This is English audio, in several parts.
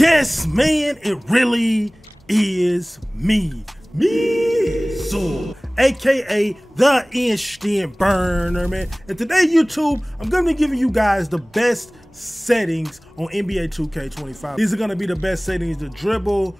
Yes, man, it really is me. Me, so aka the instant burner, man. And today, YouTube, I'm gonna be giving you guys the best settings on NBA 2K25. These are gonna be the best settings to dribble,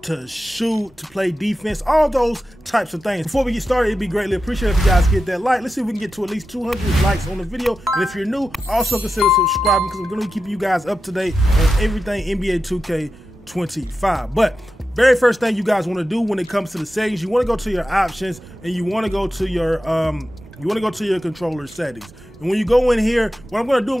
to shoot, to play defense, all those types of things. Before we get started, it'd be greatly appreciated if you guys get that like. Let's see if we can get to at least 200 likes on the video. And if you're new, also consider subscribing because I'm going to keep you guys up to date on everything NBA 2K25. But very first thing you guys want to do when it comes to the settings, you want to go to your options and you want to go to your um, you want to go to your controller settings. And when you go in here, what I'm going to do, I'm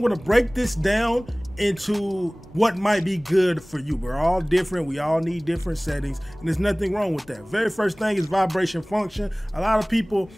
going to break this down into what might be good for you. We're all different. We all need different settings, and there's nothing wrong with that. Very first thing is vibration function. A lot of people,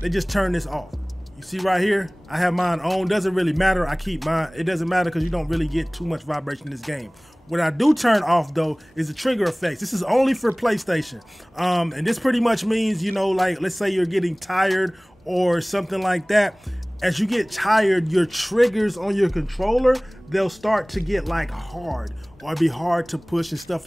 they just turn this off. You see right here, I have mine on. Doesn't really matter. I keep mine. It doesn't matter because you don't really get too much vibration in this game. What I do turn off though is the trigger effects. This is only for PlayStation. Um, and this pretty much means, you know, like let's say you're getting tired or something like that as you get tired, your triggers on your controller, they'll start to get like hard or be hard to push and stuff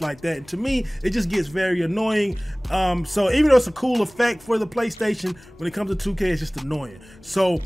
like that. And to me, it just gets very annoying. Um, so even though it's a cool effect for the PlayStation, when it comes to 2K, it's just annoying. So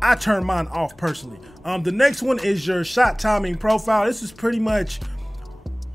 I turn mine off personally. Um, the next one is your shot timing profile. This is pretty much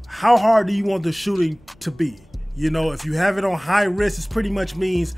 how hard do you want the shooting to be? You know, if you have it on high risk, it pretty much means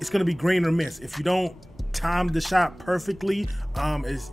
it's going to be green or miss. If you don't time the shot perfectly, um, is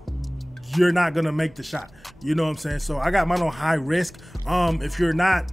you're not gonna make the shot. You know what I'm saying? So I got mine on high risk. Um, if you're not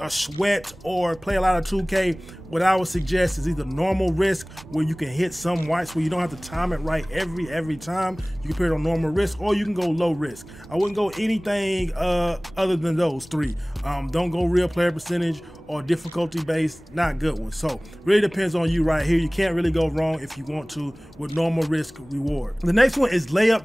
a sweat or play a lot of 2K, what I would suggest is either normal risk where you can hit some whites where you don't have to time it right every every time. You can put it on normal risk or you can go low risk. I wouldn't go anything uh, other than those three. Um, don't go real player percentage or difficulty based, not good ones. So really depends on you right here. You can't really go wrong if you want to with normal risk reward. The next one is layup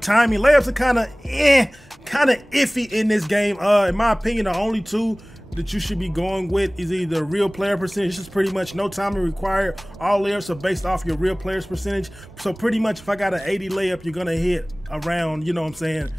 timing. Layups are kind of eh, kind of iffy in this game. Uh, in my opinion, the only two that you should be going with is either real player percentage. Is pretty much no timing required. All layups are based off your real players percentage. So pretty much if I got an 80 layup, you're gonna hit around, you know what I'm saying,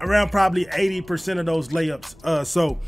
around probably 80% of those layups. Uh, so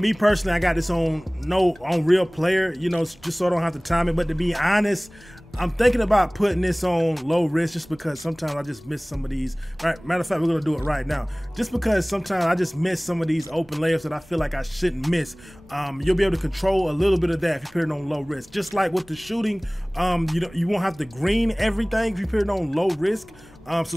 me personally, I got this on no on real player, you know, just so I don't have to time it. But to be honest, I'm thinking about putting this on low risk just because sometimes I just miss some of these. Right, matter of fact, we're gonna do it right now. Just because sometimes I just miss some of these open layups that I feel like I shouldn't miss. Um, you'll be able to control a little bit of that if you put it on low risk. Just like with the shooting, um, you you won't have to green everything if you put it on low risk. Um, so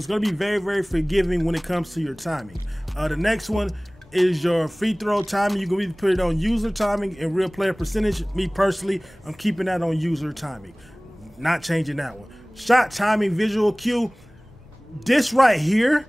it's gonna be very very forgiving when it comes to your timing. Uh, the next one is your free throw timing. You can either put it on user timing and real player percentage. Me personally, I'm keeping that on user timing. Not changing that one. Shot timing, visual cue. This right here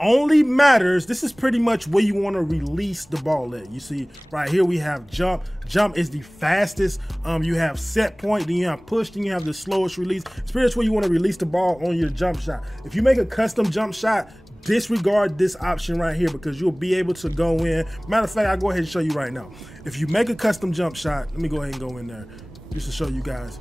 only matters. This is pretty much where you want to release the ball at. You see right here we have jump. Jump is the fastest. Um, you have set point, then you have push, then you have the slowest release. It's pretty much where you want to release the ball on your jump shot. If you make a custom jump shot, disregard this option right here because you'll be able to go in. Matter of fact, I'll go ahead and show you right now. If you make a custom jump shot, let me go ahead and go in there just to show you guys.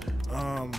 Um,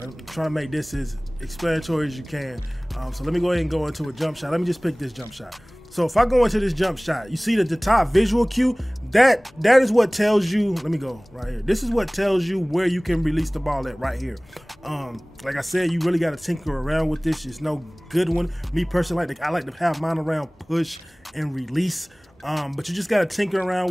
I'm trying to make this as explanatory as you can. Um, so let me go ahead and go into a jump shot. Let me just pick this jump shot. So if I go into this jump shot, you see that the top visual cue, that that is what tells you, let me go right here. This is what tells you where you can release the ball at right here. Um, like I said, you really got to tinker around with this. It's no good one. Me personally, like I like to have mine around push and release. Um, but you just got to tinker around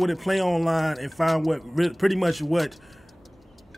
with it, play online, and find what pretty much what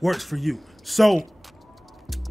works for you. So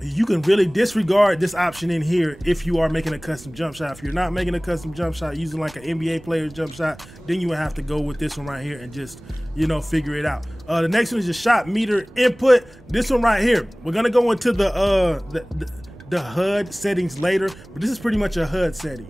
you can really disregard this option in here if you are making a custom jump shot. If you're not making a custom jump shot using like an NBA player's jump shot, then you would have to go with this one right here and just, you know, figure it out. Uh, the next one is your shot meter input. This one right here, we're gonna go into the, uh, the, the, the HUD settings later, but this is pretty much a HUD setting.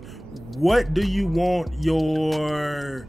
What do you want your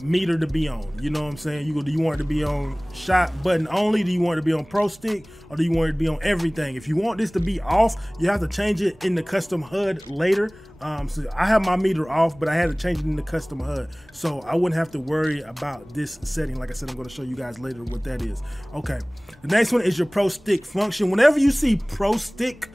meter to be on. You know what I'm saying? You do you want it to be on shot button only? Do you want it to be on pro stick or do you want it to be on everything? If you want this to be off, you have to change it in the custom HUD later. Um, so I have my meter off, but I had to change it in the custom HUD. So I wouldn't have to worry about this setting. Like I said, I'm going to show you guys later what that is. Okay. The next one is your pro stick function. Whenever you see pro stick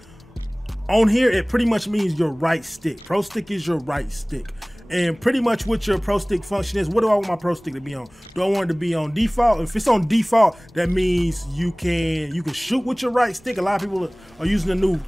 on here, it pretty much means your right stick. Pro stick is your right stick. And pretty much what your pro stick function is, what do I want my pro stick to be on? Do I want it to be on default? If it's on default, that means you can you can shoot with your right stick. A lot of people are using the new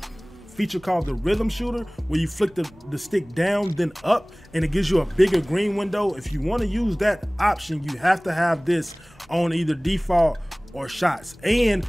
feature called the rhythm shooter where you flick the, the stick down then up and it gives you a bigger green window if you want to use that option you have to have this on either default or shots and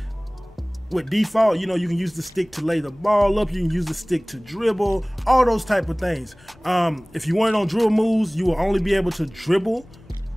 with default, you know, you can use the stick to lay the ball up. You can use the stick to dribble, all those type of things. Um, if you it on dribble moves, you will only be able to dribble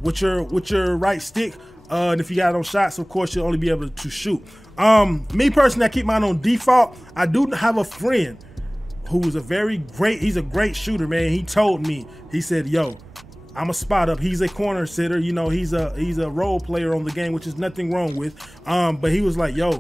with your with your right stick. Uh, and if you got on shots, of course, you'll only be able to shoot. Um, me personally, I keep mine on default. I do have a friend who is a very great, he's a great shooter, man. He told me, he said, yo, I'm a spot up. He's a corner sitter. You know, he's a he's a role player on the game, which is nothing wrong with. Um, but he was like, yo,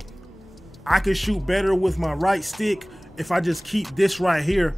I can shoot better with my right stick if I just keep this right here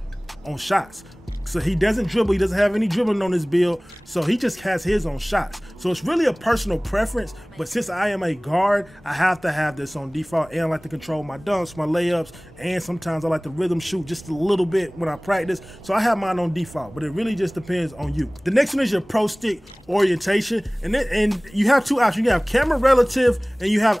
on shots. So he doesn't dribble. He doesn't have any dribbling on his build. So he just has his own shots. So it's really a personal preference. But since I am a guard, I have to have this on default. And I like to control my dunks, my layups, and sometimes I like to rhythm shoot just a little bit when I practice. So I have mine on default. But it really just depends on you. The next one is your pro stick orientation. And, then, and you have two options. You have camera relative and you have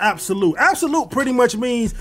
absolute. Absolute pretty much means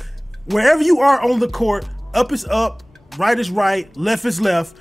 wherever you are on the court, up is up, right is right, left is left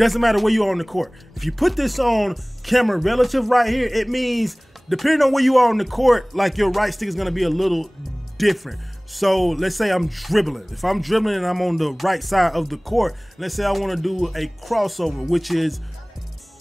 doesn't matter where you are on the court. If you put this on camera relative right here, it means depending on where you are on the court, like your right stick is gonna be a little different. So let's say I'm dribbling. If I'm dribbling and I'm on the right side of the court, let's say I wanna do a crossover, which is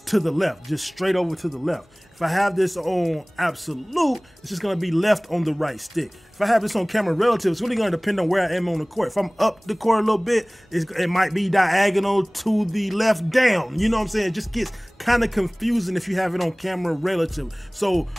to the left, just straight over to the left. If I have this on absolute, it's just gonna be left on the right stick. If I have this on camera relative, it's really gonna depend on where I am on the court. If I'm up the court a little bit, it might be diagonal to the left down. You know what I'm saying? It just gets kind of confusing if you have it on camera relative. So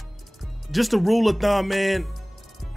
just a rule of thumb, man,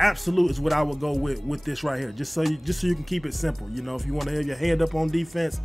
absolute is what I would go with with this right here. Just so you just so you can keep it simple. You know, if you want to have your hand up on defense,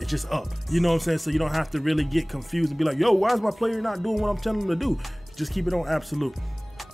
it's just up. You know what I'm saying? So you don't have to really get confused and be like, yo, why is my player not doing what I'm telling him to do? Just keep it on absolute.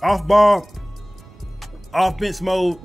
Off ball, offense mode,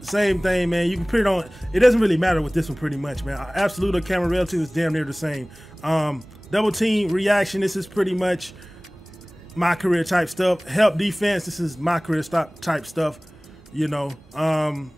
same thing, man. You can put it on. It doesn't really matter with this one, pretty much, man. Absolute or camera relative is damn near the same. Um, double team reaction. This is pretty much my career type stuff. Help defense. This is my career stop type stuff. You know, um,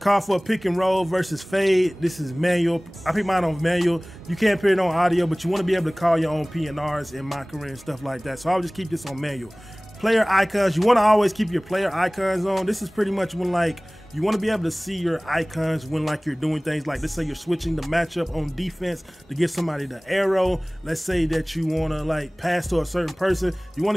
call for a pick and roll versus fade. This is manual. I pick mine on manual. You can't put it on audio, but you want to be able to call your own PNRs in my career and stuff like that. So I'll just keep this on manual. Player icons. You want to always keep your player icons on. This is pretty much when like you want to be able to see your icons when like you're doing things like let's say you're switching the matchup on defense to give somebody the arrow. Let's say that you want to like pass to a certain person. You want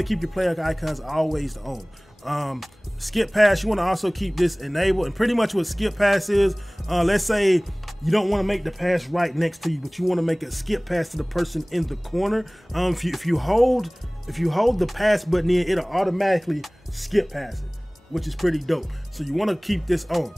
to keep your player icons always on. Um, skip pass, you want to also keep this enabled. And pretty much what skip pass is, uh, let's say you don't want to make the pass right next to you, but you want to make a skip pass to the person in the corner. Um, if you if you hold if you hold the pass button in, it'll automatically skip pass it, which is pretty dope. So you want to keep this on.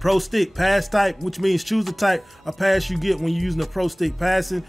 Pro stick pass type, which means choose the type of pass you get when you're using the pro stick passing.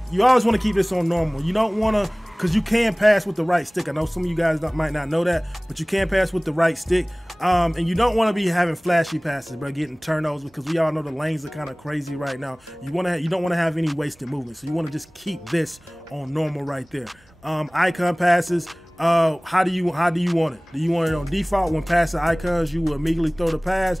You always want to keep this on normal. You don't want to because you can pass with the right stick. I know some of you guys might not know that, but you can pass with the right stick. Um, and you don't want to be having flashy passes, but getting turnovers because we all know the lanes are kind of crazy right now. You want to, you don't want to have any wasted movement, so you want to just keep this on normal right there. Um, icon passes. Uh, how do you how do you want it? Do you want it on default when passing icons? You will immediately throw the pass.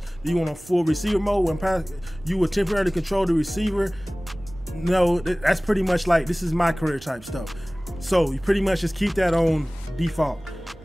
Do you want on full receiver mode when pass? You will temporarily control the receiver. No, that's pretty much like this is my career type stuff. So you pretty much just keep that on default.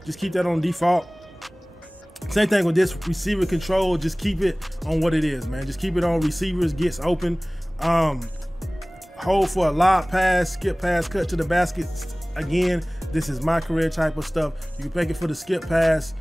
Just keep that on default. Same thing with this receiver control. Just keep it on what it is, man. Just keep it on receivers, gets open. Um, hold for a lob pass, skip pass, cut to the basket. Again, this is my career type of stuff. You can make it for the skip pass,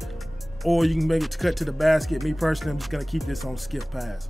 or you can make it to cut to the basket. Me personally, I'm just gonna keep this on skip pass.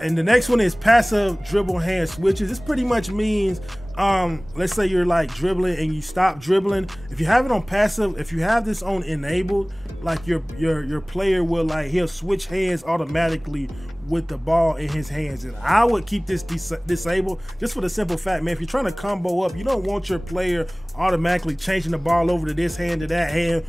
And the next one is passive dribble hand switches. This pretty much means um let's say you're like dribbling and you stop dribbling. If you have it on passive if you have this on enabled like your your your player will like he'll switch hands automatically with the ball in his hands. And i would keep this dis disabled just for the simple fact man if you're trying to combo up you don't want your player automatically changing the ball over to this hand to that hand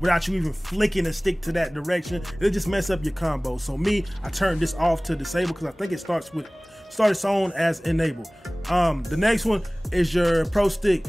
without you even flicking a stick to that direction. It'll just mess up your combo. So me i turned this off to disable because i think it starts with start its own as enabled. Um, the next one is your pro stick,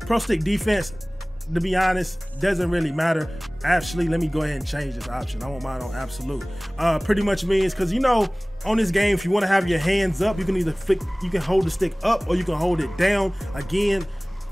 pro stick defense. To be honest, doesn't really matter. Actually, let me go ahead and change this option. I want mine on absolute. Uh, pretty much means because you know on this game, if you want to have your hands up, you can either flick, you can hold the stick up or you can hold it down. Again,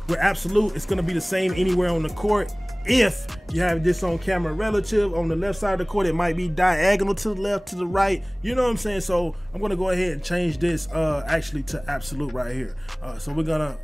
with absolute, it's gonna be the same anywhere on the court if you have this on camera relative on the left side of the court it might be diagonal to the left to the right. You know what i'm saying? So i'm gonna go ahead and change this uh actually to absolute right here. Uh, so we're gonna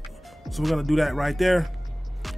so we're gonna do that right there.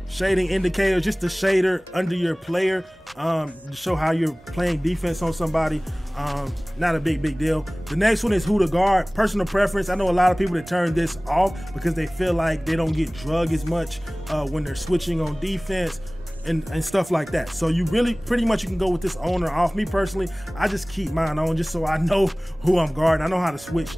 Shading indicator just the shader under your player um, to show how you're playing defense on somebody. Um, not a big big deal. The next one is who to guard. Personal preference. I know a lot of people that turn this off because they feel like they don't get drug as much uh, when they're switching on defense and, and stuff like that. So you really pretty much you can go with this on or off. Me personally, I just keep mine on just so I know who I'm guarding. I know how to switch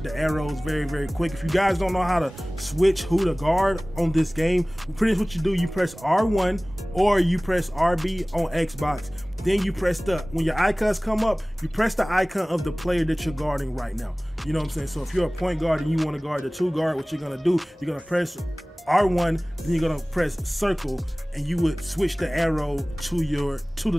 the arrows very, very quick. If you guys don't know how to switch who to guard on this game, pretty much what you do, you press R1 or you press RB on Xbox. Then you press the, when your icons come up, you press the icon of the player that you're guarding right now. You know what I'm saying? So if you're a point guard and you want to guard the two guard, what you're going to do, you're going to press R1, then you're gonna press circle and you would switch the arrow to your to the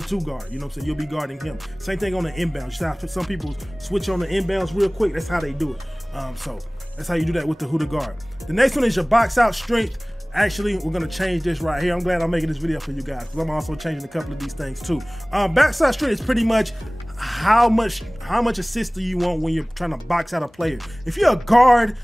two guard. You know what I'm saying? You'll be guarding him. Same thing on the inbound. Some people switch on the inbounds real quick. That's how they do it. Um, so that's how you do that with the who to guard. The next one is your box out strength. Actually, we're gonna change this right here. I'm glad I'm making this video for you guys because I'm also changing a couple of these things too. Um, box out strength is pretty much how much how much assist do you want when you're trying to box out a player. If you're a guard,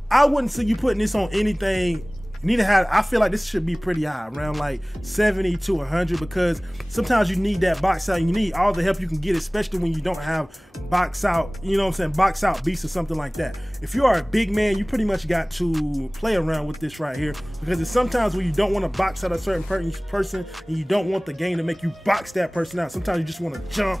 I wouldn't see you putting this on anything need to have, I feel like this should be pretty high, around like 70 to 100, because sometimes you need that box out. You need all the help you can get, especially when you don't have box out, you know what I'm saying, box out beast or something like that. If you are a big man, you pretty much got to play around with this right here, because it's sometimes when you don't want to box out a certain person and you don't want the game to make you box that person out. Sometimes you just want to jump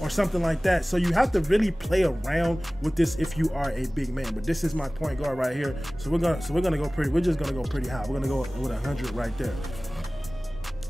or something like that. So you have to really play around with this if you are a big man. But this is my point guard right here. So we're gonna so we're gonna go pretty, we're just gonna go pretty high. We're gonna go with 100 right there.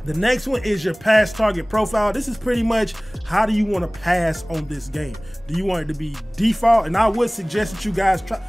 The next one is your pass target profile. This is pretty much how do you want to pass on this game? Do you want it to be default? And I would suggest that you guys try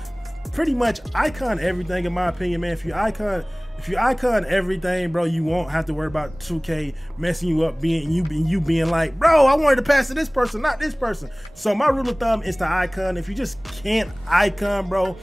pretty much icon everything in my opinion, man. If you icon if you icon everything, bro, you won't have to worry about 2K messing you up, being you being you being like, bro, I wanted to pass to this person, not this person. So my rule of thumb is to icon. If you just can't icon, bro,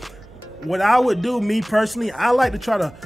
what I would do, me personally, I like to try to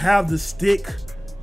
have the stick,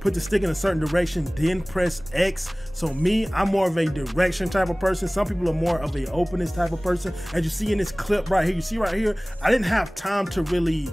put the stick in a certain direction, then press X. So me, I'm more of a direction type of person. Some people are more of a openness type of person. As you see in this clip right here, you see right here, I didn't have time to really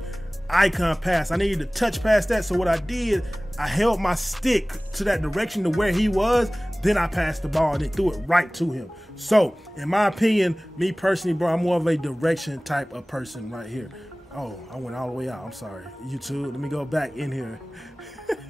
icon pass. I needed to touch past that. So what I did, I held my stick to that direction to where he was. Then I passed the ball and then threw it right to him. So in my opinion, me personally, bro, I'm more of a direction type of person right here. Oh, I went all the way out. I'm sorry. YouTube, let me go back in here.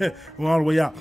went all the way out.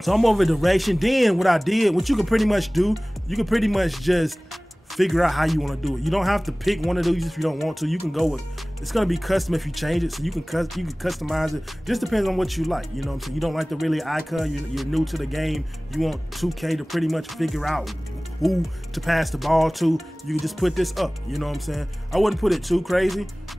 So I'm over direction. Then what I did, what you can pretty much do, you can pretty much just figure out how you want to do it. You don't have to pick one of those if you don't want to. You can go with it's gonna be custom if you change it, so you can you can customize it. Just depends on what you like. You know what I'm saying? You don't like the really icon. You're, you're new to the game. You want 2K to pretty much figure out who to pass the ball to. You can just put this up. You know what I'm saying? I wouldn't put it too crazy.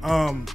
Um,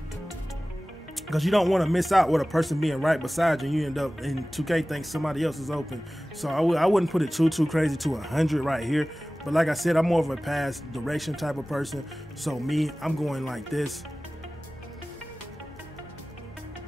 because you don't want to miss out with a person being right beside you. You end up in 2K thinks somebody else is open. So I w- I wouldn't put it too too crazy to 100 right here. But like I said, I'm more of a pass direction type of person. So me, I'm going like this.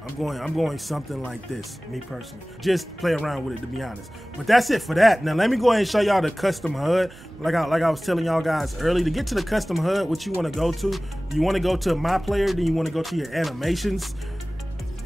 I'm going I'm going something like this, me personally. Just play around with it to be honest. But that's it for that. Now let me go ahead and show y'all the custom HUD. Like I like I was telling y'all guys early, to get to the custom HUD, what you want to go to, you want to go to my player, then you want to go to your animations.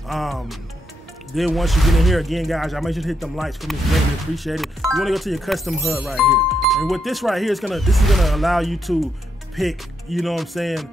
Um then once you get in here again, guys, I make sure to hit them likes for me. Greatly appreciate it. You want to go to your custom HUD right here. And with this right here, it's gonna this is gonna allow you to pick, you know what I'm saying,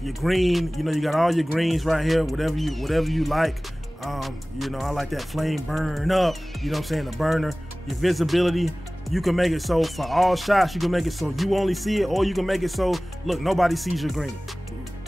your green. You know, you got all your greens right here, whatever you whatever you like. Um, you know, I like that flame burn up. You know I'm saying? The burner. Your visibility, you can make it so for all shots, you can make it so you only see it, or you can make it so look nobody sees your green.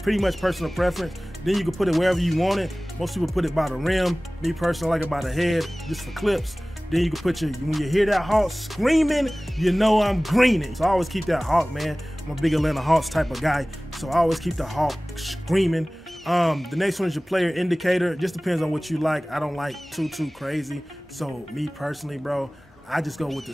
Pretty much personal preference. Then you can put it wherever you want it. Most people put it by the rim. Me personally, I like it by the head, just for clips. Then you can put your, when you hear that hawk screaming, you know I'm greening. So I always keep that hawk, man, I'm a big Atlanta Hawks type of guy, so I always keep the Hawk screaming. Um, the next one is your player indicator. Just depends on what you like. I don't like too too crazy. So me personally, bro, I just go with the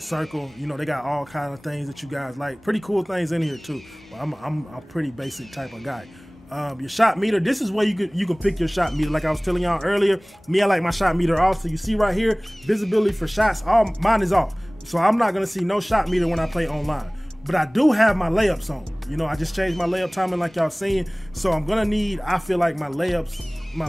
circle. You know, they got all kind of things that you guys like. Pretty cool things in here too. But I'm I'm a pretty basic type of guy. Um, your shot meter. This is where you can you can pick your shot meter. Like I was telling y'all earlier, me I like my shot meter off. So you see right here, visibility for shots. All mine is off. So I'm not gonna see no shot meter when I play online. But I do have my layups on. You know, I just changed my layup timing like y'all seen. So I'm gonna need, I feel like my layups, my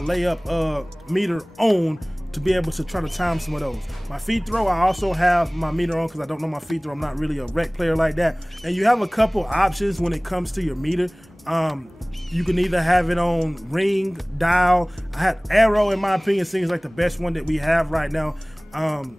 layup uh meter on to be able to try to time some of those. My feed throw, I also have my meter on because I don't know my feed throw. I'm not really a rec player like that. And you have a couple options when it comes to your meter. Um, you can either have it on ring, dial. I had arrow, in my opinion, seems like the best one that we have right now. Um,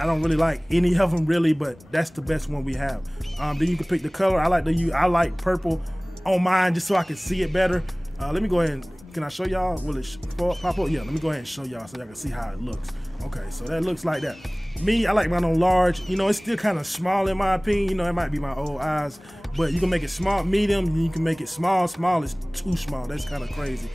I don't really like any of them really, but that's the best one we have. Um, then you can pick the color. I like the you. I like purple on mine just so I can see it better. Uh, let me go ahead and can I show y'all? Will it pop up? Yeah, let me go ahead and show y'all so y'all can see how it looks. Okay, so that looks like that. Me, I like mine on large. You know, it's still kind of small in my opinion. You know, it might be my old eyes, but you can make it small, medium. You can make it small. Small is too small. That's kind of crazy.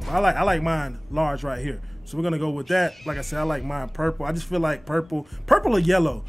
But I like I like mine large right here. So we're gonna go with that. Like I said, I like mine purple. I just feel like purple, purple or yellow.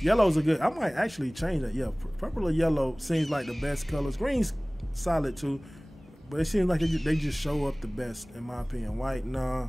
Yellow's a good. I might actually change that. Yeah, purple or yellow seems like the best colors. Green's solid too, but it seems like they just, they just show up the best in my opinion. White, nah.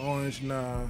Orange, nah.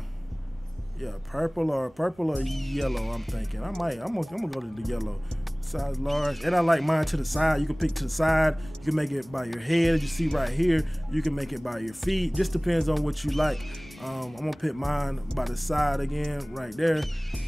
Yeah, purple or purple or yellow. I'm thinking. I might. I'm gonna, I'm gonna go to the yellow size large. And i like mine to the side. You can pick to the side. You can make it by your head as you see right here. You can make it by your feet. Just depends on what you like. Um, i'm gonna pick mine by the side again right there.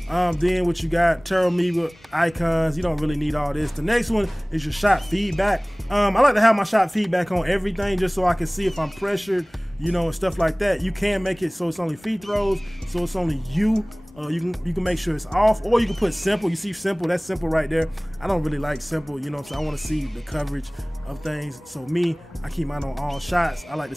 Um, then what you got Terramoeba icons. You don't really need all this. The next one is your shot feedback. Um, i like to have my shot feedback on everything just so i can see if i'm pressured you know, and stuff like that. You can make it so it's only free throws, so it's only you. Uh, you can you can make sure it's off, or you can put simple. You see simple, that's simple right there. I don't really like simple, you know, so I want to see the coverage of things. So me, I keep mine on all shots. I like to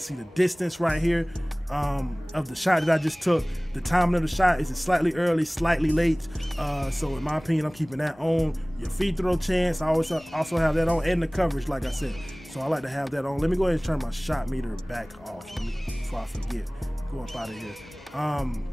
see the distance right here um, of the shot that I just took. The timing of the shot is it slightly early, slightly late. Uh, so in my opinion, I'm keeping that on. Your free throw chance, I always also have that on, and the coverage, like I said. So I like to have that on. Let me go ahead and turn my shot meter back off before I forget. Go up out of here. Um,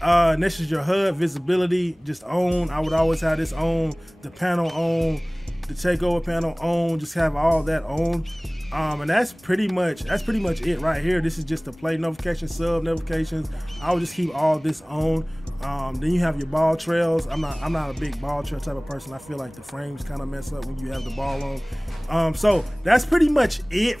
uh, next is your HUD visibility, just on. I would always have this on, the panel on, the takeover panel on, just have all that on. Um, and that's pretty much that's pretty much it right here. This is just the play notification, sub notifications. I will just keep all this on. Um, then you have your ball trails. I'm not I'm not a big ball trail type of person. I feel like the frames kind of mess up when you have the ball on. Um, so that's pretty much it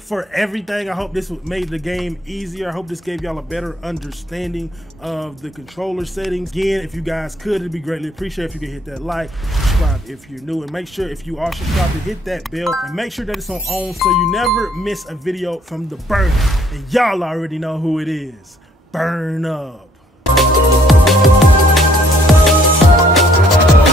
for everything. I hope this made the game easier. I hope this gave y'all a better understanding of the controller settings. Again, if you guys could, it'd be greatly appreciated if you could hit that like, subscribe if you're new, and make sure if you are subscribed to hit that bell and make sure that it's on on so you never miss a video from the burn. And y'all already know who it is. Burn up.